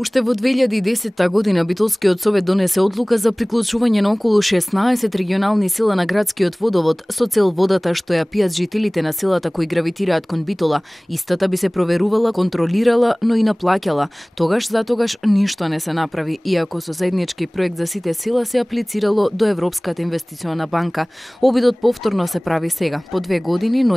Уште во 2010 година Битолскиот совет донесе одлука за приклучување на околу 16 регионални села на градскиот водовод со цел водата што ја пијат жителите на селата кои гравитираат кон Битола. Истата би се проверувала, контролирала, но и наплаќала. Тогаш за тогаш ништо не се направи, иако со заеднички проект за сите села се аплицирало до Европската инвестициона банка. Обидот повторно се прави сега, по две години, но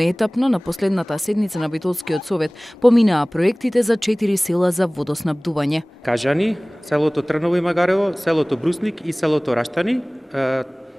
етапно на последната седница на Битолскиот совет поминаа проектите за четири села за водоснабдување. Кажани, селото Трново и Магарево, селото Брусник и селото Раштани.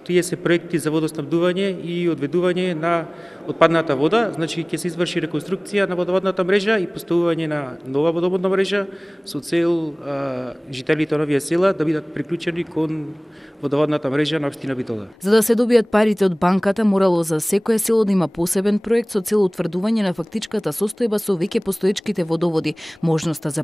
Тие се проекти за водоснабдување и одведување на отпадната вода, значи ќе се изврши реконструкција на водоводната мрежа и поставување на нова водоводна мрежа со цел а, жителите на овие села да бидат приклучени кон водоводната мрежа на општина Битола. За да се добијат парите од банката, морало за секое село да има посебен проект со цел утврдување на фактичката состојба со веќе постоечките водоводи, можноста за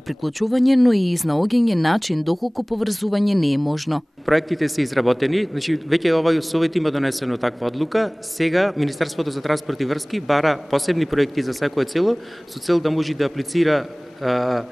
приклучување, но и изнаоѓање начин доколку поврзување не е можно. Проектите се изработени, значи веќе овој совет има донесено таква одлука. Сега Министерството за транспорт и врски бара посебни проекти за секое цело со цел да може да аплицира а,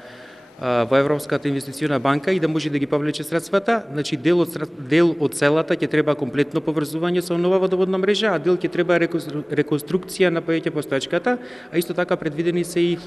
во Европската инвестициона банка и да може да ги повлече средствата. Значи дел од дел од селата ќе треба комплетно поврзување со нова водоводна мрежа, а дел ќе треба реконструкција на повеќе постоечката, а исто така предвидени се и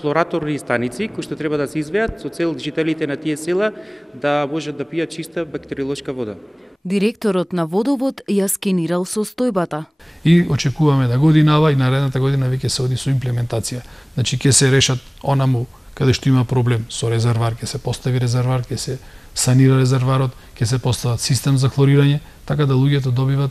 хлораторни станици кои што треба да се извеат со цел жителите на тие села да можат да пијат чиста бактериолошка вода. Директорот на водовод ја скенирал состојбата. И очекуваме да годинава и наредната година веќе се оди со имплементација. Значи ќе се решат онаму каде што има проблем со резервар, ќе се постави резервар, ќе се санира резерварот, ќе се постават систем за хлорирање, така да луѓето добиват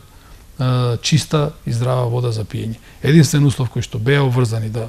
е, чиста и здрава вода за пиење. Единствен услов кој што беа обврзани да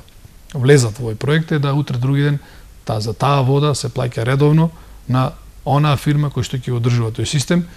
влезат во овој проект е да утре други ден та за таа вода се плаќа редовно на онаа фирма кој што ќе одржува тој систем.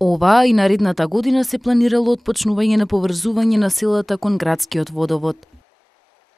Оваа и наредната година се планирало отпочнување на поврзување на селата кон градскиот водовод.